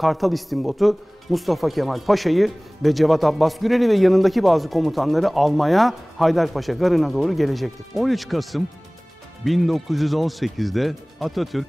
Kartal İstimbotu Mustafa Kemal Paşa'yı ve Cevat Abbas Gürel'i ve yanındaki bazı komutanları almaya Haydarpaşa Garı'na doğru gelecektir. 13 Kasım 1918'de Atatürk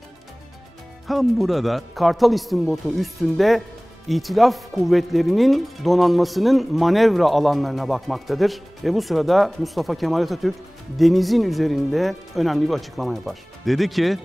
tam burada Kartal İstimbotu üstünde İtilaf kuvvetlerinin donanmasının manevra alanlarına bakmaktadır. Ve bu sırada Mustafa Kemal Atatürk denizin üzerinde önemli bir açıklama yapar. dedi ki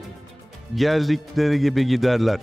geldikleri gibi giderler.